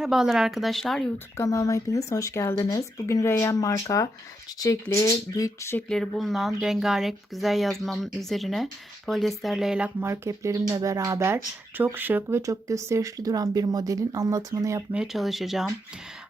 Merhabalar arkadaşlar. YouTube kanalıma hepiniz hoş geldiniz. Bugün Reyyan marka çiçekli, büyük çiçekleri bulunan rengarenk güzel yazmamın üzerine polyester leylak markeplerimle beraber çok şık ve çok gösterişli duran bir modelin anlatımını yapmaya çalışacağım.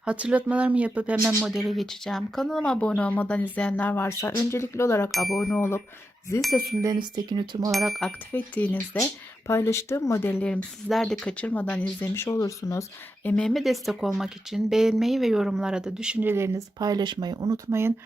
Hatırlatmalarımı yapıp hemen modele geçeceğim. Kanalıma abone olmadan izleyenler varsa öncelikli olarak abone olup zil sesinden üsttekini tüm olarak aktif ettiğinizde paylaştığım modellerimi sizler de kaçırmadan izlemiş olursunuz. Emeğime destek olmak için beğenmeyi ve yorumlara da düşüncelerinizi paylaşmayı unutmayın.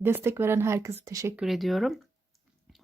Destek veren herkese teşekkür ediyorum.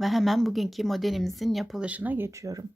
Ve hemen bugünkü modelimizin yapılışına geçiyorum.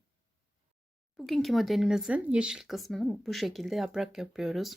Bugünkü modelimizin yeşil kısmını bu şekilde yaprak yapıyoruz.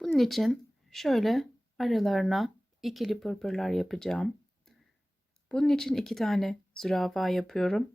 Bunun için şöyle aralarına ikili pırpırlar yapacağım. Bunun için iki tane zürafa yapıyorum.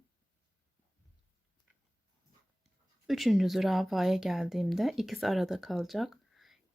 Üçüncü zürafaya geldiğimde ikisi arada kalacak.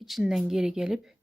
İçinden geri gelip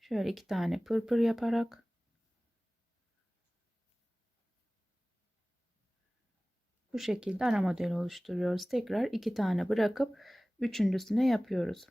şöyle iki tane pırpır yaparak bu şekilde ara modeli oluşturuyoruz. Tekrar iki tane bırakıp üçüncüsüne yapıyoruz.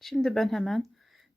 Şimdi ben hemen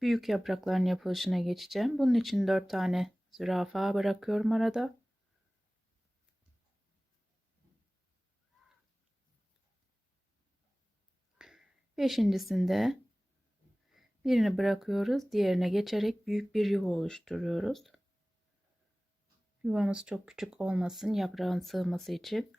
büyük yaprakların yapılışına geçeceğim. Bunun için dört tane zürafa bırakıyorum arada. Beşincisinde birini bırakıyoruz. Diğerine geçerek büyük bir yuva oluşturuyoruz. Yuvamız çok küçük olmasın yaprağın sığması için.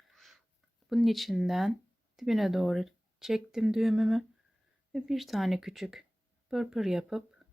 Bunun içinden dibine doğru çektim düğümümü ve bir tane küçük pırpır yapıp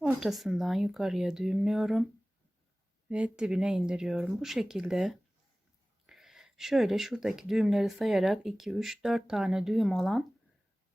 ortasından yukarıya düğümlüyorum ve dibine indiriyorum. Bu şekilde şöyle şuradaki düğümleri sayarak 2 3 4 tane düğüm olan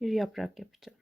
bir yaprak yapacağım.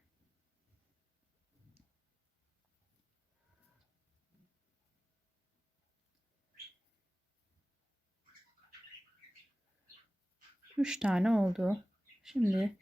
Üç tane oldu. Şimdi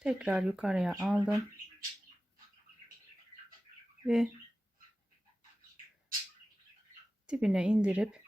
tekrar yukarıya aldım. Ve dibine indirip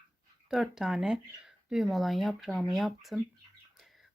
dört tane düğüm olan yaprağımı yaptım.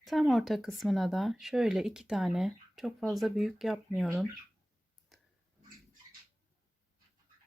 Tam orta kısmına da şöyle iki tane çok fazla büyük yapmıyorum.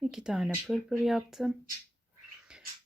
iki tane pırpır yaptım.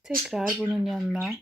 Tekrar bunun yanına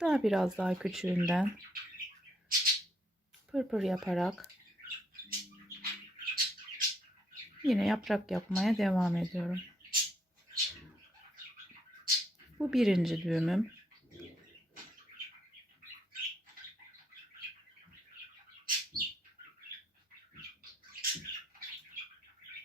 daha biraz daha küçüğünden pırpır yaparak yine yaprak yapmaya devam ediyorum. Bu birinci düğümüm.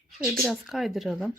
Şöyle biraz kaydıralım.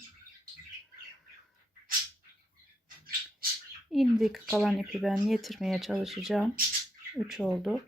İndik kalan ipi ben getirmeye çalışacağım. 3 oldu.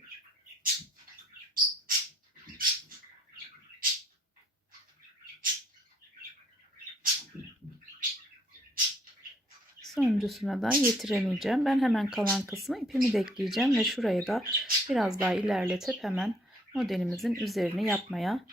Sonuncusuna da getiremeyeceğim. Ben hemen kalan kısmı ipimi de ekleyeceğim ve şurayı da biraz daha ilerletip hemen modelimizin üzerini yapmaya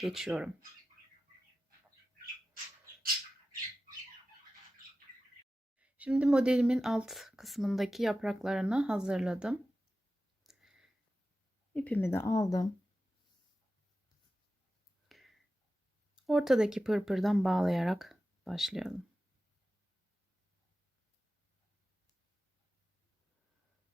geçiyorum. Şimdi modelimin alt kısmındaki yapraklarını hazırladım. İpimi de aldım. Ortadaki pırpırdan bağlayarak başlayalım.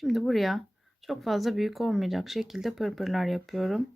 Şimdi buraya çok fazla büyük olmayacak şekilde pırpırlar yapıyorum.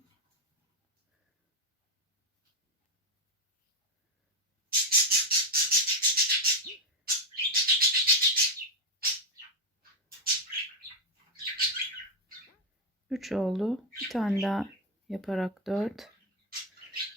Üç oldu. Bir tane daha yaparak dört.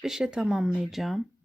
Beşe tamamlayacağım.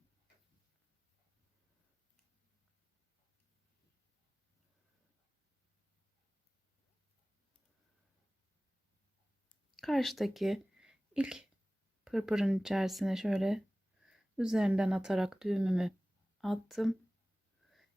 Karşıdaki ilk pırpırın içerisine şöyle üzerinden atarak düğümümü attım.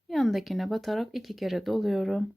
Yandakine batarak iki kere doluyorum.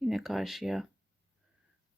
Yine karşıya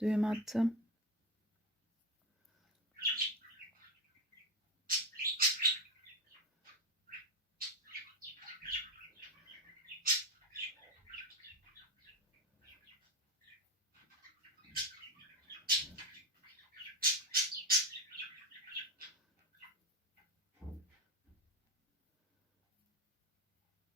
düğüm attım.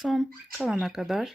Son kalana kadar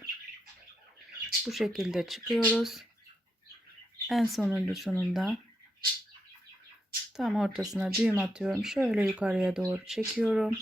bu şekilde çıkıyoruz. En sonuncusunun da tam ortasına düğüm atıyorum. Şöyle yukarıya doğru çekiyorum.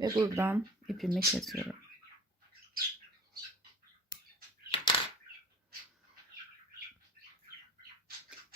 Ve buradan ipimi kesiyorum.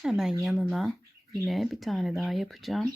Hemen yanına yine bir tane daha yapacağım.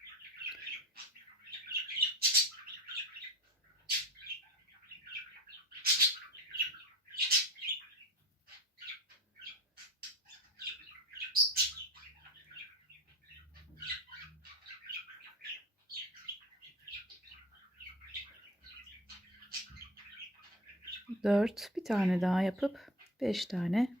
Dört. Bir tane daha yapıp beş tane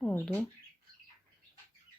oldu.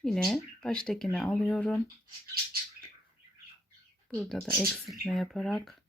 Yine baştakini alıyorum. Burada da eksiltme yaparak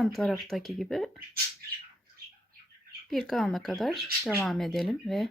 yan taraftaki gibi bir kalana kadar devam edelim ve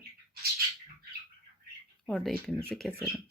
orada ipimizi keselim.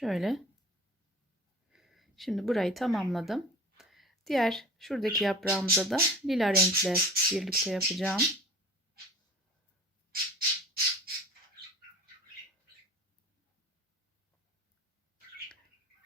Şöyle. Şimdi burayı tamamladım. Diğer şuradaki yaprağımıza da lila renkle birlikte yapacağım.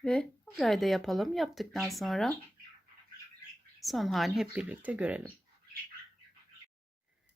Ve burayı da yapalım. Yaptıktan sonra son halini hep birlikte görelim.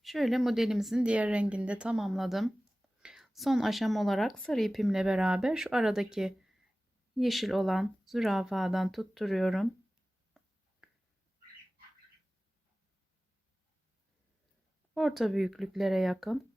Şöyle modelimizin diğer rengini de tamamladım. Son aşama olarak sarı ipimle beraber şu aradaki yeşil olan zürafadan tutturuyorum. Orta büyüklüklere yakın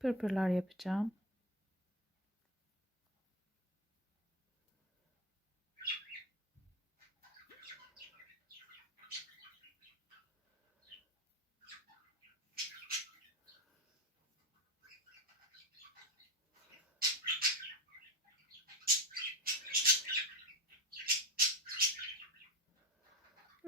pırpırlar yapacağım.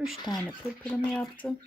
Üç tane pırpırımı yaptım.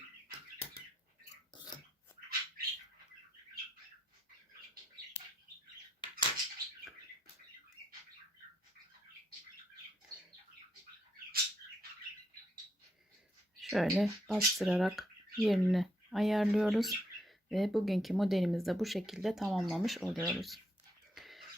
Şöyle bastırarak yerini ayarlıyoruz. Ve bugünkü modelimizi de bu şekilde tamamlamış oluyoruz.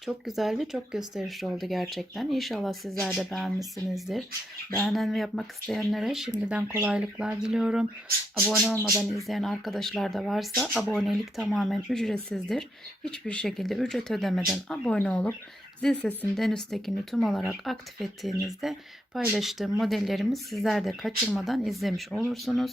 Çok güzel ve çok gösterişli oldu gerçekten. İnşallah sizler de beğenmişsinizdir. Beğenen ve yapmak isteyenlere şimdiden kolaylıklar diliyorum. Abone olmadan izleyen arkadaşlar da varsa abonelik tamamen ücretsizdir. Hiçbir şekilde ücret ödemeden abone olup zil sesinden üsttekini tüm olarak aktif ettiğinizde paylaştığım modellerimi sizler de kaçırmadan izlemiş olursunuz.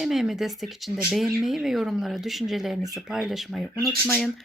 Emeğimi destek için de beğenmeyi ve yorumlara düşüncelerinizi paylaşmayı unutmayın.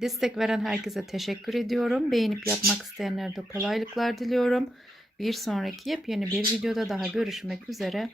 Destek veren herkese teşekkür ediyorum. Beğenip yapmak isteyenlere de kolaylıklar diliyorum. Bir sonraki yepyeni bir videoda daha görüşmek üzere.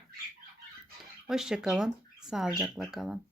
Hoşçakalın. Sağlıcakla kalın.